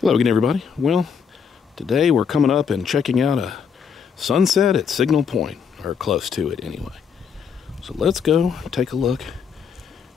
Hello again, everybody. Well, today we're coming up and checking out a sunset at Signal Point, or close to it anyway. So let's go take a look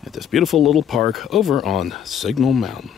at this beautiful little park over on Signal Mountain.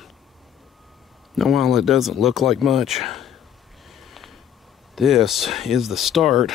Now, while it doesn't look like much, this is the start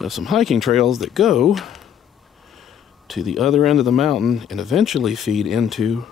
of some hiking trails that go to the other end of the mountain and eventually feed into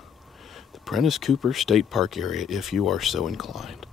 Prentice Cooper State Park area if you are so inclined.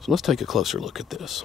So let's take a closer look at this.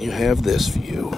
You have this view.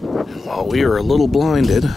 And while we are a little blinded,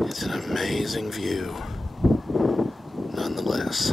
it's an amazing view nonetheless.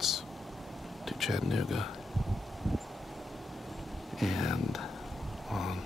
To Chattanooga and on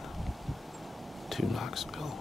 to Knoxville.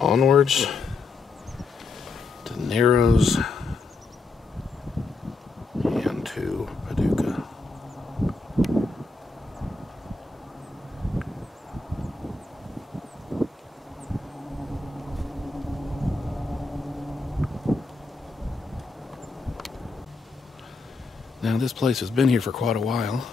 Onwards to Narrows and to Paducah. Now this place has been here for quite a while.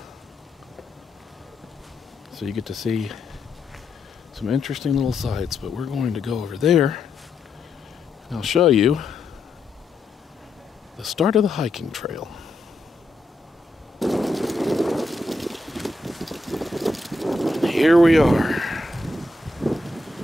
So you get to see some interesting little sights, but we're going to go over there and I'll show you the start of the hiking trail. Here we are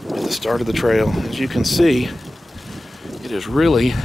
at the start of the trail. As you can see, it is really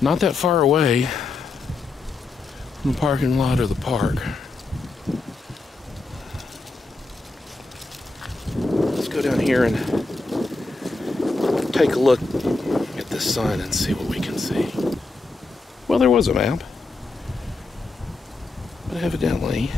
not that far away from the parking lot of the park. Go down here and take a look at this sign and see what we can see. Well, there was a map, but evidently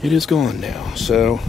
it is gone now. So,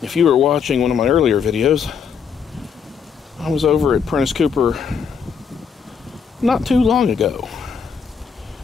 if you were watching one of my earlier videos, I was over at Prentice Cooper not too long ago,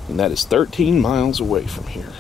and that is 13 miles away from here.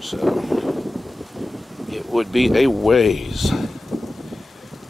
So, would be a ways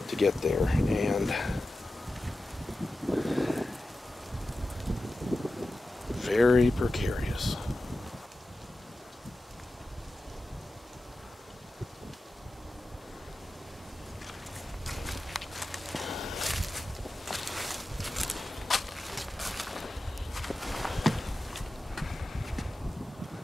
to get there and very precarious.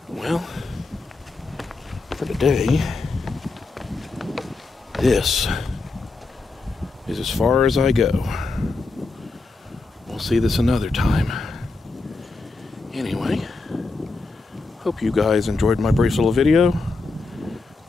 Well, for today, this is as far as I go. We'll see this another time. Anyway, hope you guys enjoyed my brief little video.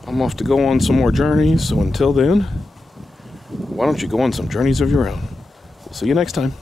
I'm off to go on some more journeys, so until then, why don't you go on some journeys of your own? See you next time.